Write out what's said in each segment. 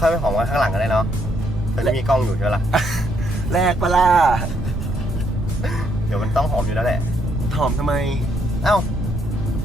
ค่อยไปหอมกันข้างหลังกันได้เนาะตอนนี้มีกล้องอยู่ใช่ไหมล่ะ แรกปะล่ะเดี๋ยวมันต้องหอมอยู่แล้วแหละ หอมทำไม เอ้า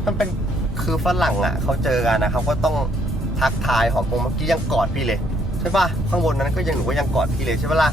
มันเป็นคือฝรั่งอะเขาเจอกันนะเขาก็ต้องทักทายหอมปงเมื่อกี้ยังกอดพี่เลยใช่ป่ะข้างบนนั้นก็ยังหนูก็ยังกอดพี่เลยใช่ปะล่ะ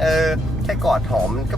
เออแค่กอดหอมมันก็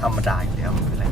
ธรรมดาอยู่แล้วไม่เป็นไร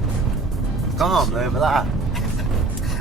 ก็หอมเลยปะล่ะ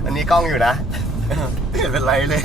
อันนี้กล้องอยู่นะ ไม่เห็นเป็นไรเลย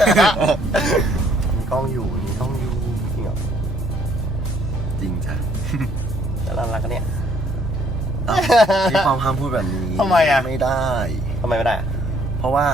กล้องอยู่มีกล้องอยู่จริงเหรอจริงจ้ะแล้วน่ารักกันเนี่ยเอ้าพี่ปอมห้ามพูดแบบนี้ทำไมอะ ไม่ได้ ทำไมไม่ได้อะเพราะว่า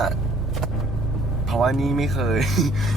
เพราะว่านี่ไม่เคย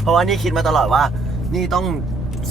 เพราะว่านี่คิดมาตลอดว่า นี่ต้อง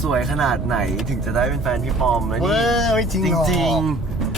สวยขนาดไหนถึงจะได้เป็นแฟนพี่ปอมแล้วเว้นี่ยไม่จริงจหรอริง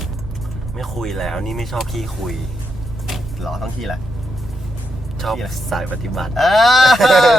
ๆ ไม่คุยแล้วนี่ไม่ชอบขี้คุยหรอต้องที่แหละ ชอบขี้อะไรสายปฏิบัติเออ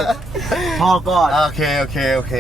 พ่อก่อนโอเคโอเคโอเค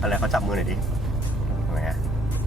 อะไรเขาจับมือหน่อยดิทำไมอะ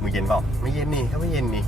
มือเย็นเปล่าไม่เย็นนี่ก็ไม่เย็นนี่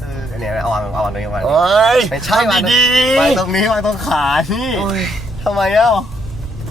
เอออันเนี้ยเอาวางเอาวางตรงนี้วางโอ้ยไม่ใช่วางทำดีวางตรงนี้วางตรงขานี่ๆโอ้ยทำไมเอ้า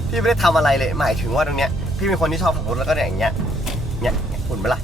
พี่ไม่ได้ทำอะไรเลยหมายถึงว่าตรงเนี้ยพี่เป็นคนที่ชอบขับรถแล้วก็เนี่ยอย่างเงี้ยเนี่ยหุ่นปะล่ะ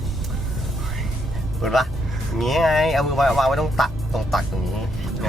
หุ่นปะ อย่างเงี้ยไงเอามือวางวางไว้ตรงตักตรงตักตรงนี้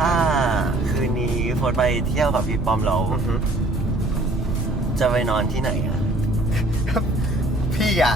ถ้าคืนนี้โฟนไปเที่ยวกับพี่ปอมเรา อือฮึจะไปนอนที่ไหนอะพี่อะ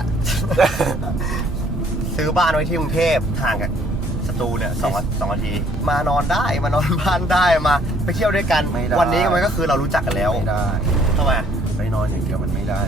ซื้อบ้านไว้ที่กรุงเทพห่างกับสตูเนี่ยสองอาสองนาที มานอนได้มานอนบ้านได้มา ไปเที่ยวด้วยกัน ไม่ได้ วันนี้มันก็คือเรารู้จักกันแล้วไม่ได้ทำไมอะ ไปนอนอย่างเดียวมันไม่ได้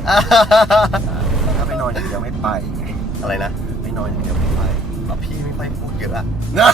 ถ้าไปนอนอย่างเดียวไม่ไปไงอะไรนะ ไปนอนอย่างเดียวไม่ไป เอาพี่ไม่ค่อยพูดเยอะอะนะ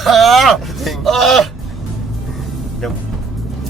จริงเออเดี๋ยว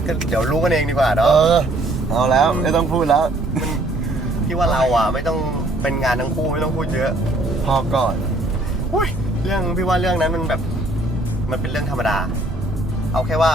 ก็เดี๋ยวรู้กันเองดีกว่าเอเนาะอเอาแล้วไม่ต้องพูดแล้ว พี่ว่าเราอะไม่ต้องเป็นงานทั้งคู่ไม่ต้องพูดเยอะ พอก่อนอุ้ยเรื่องพี่ว่าเรื่องนั้นมันแบบ มันเป็นเรื่องธรรมดา เอาแค่ว่า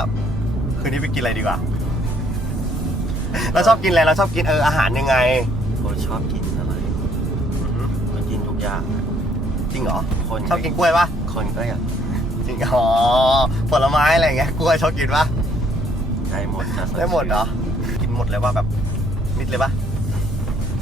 คืนนี้ไปกินอะไรดีกว่า เราชอบกินอะไรเราชอบกินเอออาหารยังไงโคชอบกินอะไร มันกินทุกอย่างอะ จริงเหรอ คนชอบกินกล้วยปะคนก็อยากจริงอ๋อผลไม้อะไรอย่างเงี้ยกล้วยชอบกินปะได้หมดถ้าสได้หมดเหรอ กินหมดเลยว่าแบบมิดเลยปะ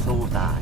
สู้ตาย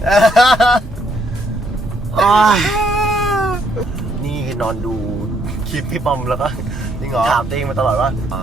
นี่นอนดูคลิปพี่ปอมแล้วก็จริงเหรอถามตัวเองมาตลอดว่าอ๋อ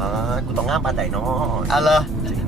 กูต้องง่ามปานไหนเนาะเอาเลยจริง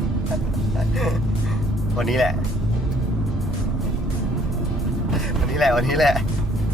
วันนี้แหละ วันนี้แหละ วันนี้แหละ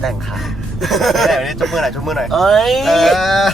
แต่งขาวันนี้แหละวันนี้จุ๊บมือหน่อยจุ๊บมือหน่อยเอ้ย เออ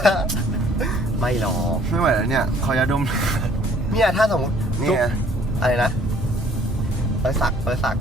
ไม่หรอกไม่ไหวแล้วเนี่ยขอยาดมเนี่ยถ้าสมมตินี่จุ๊บไงอะไรนะรอยสักรอยสัก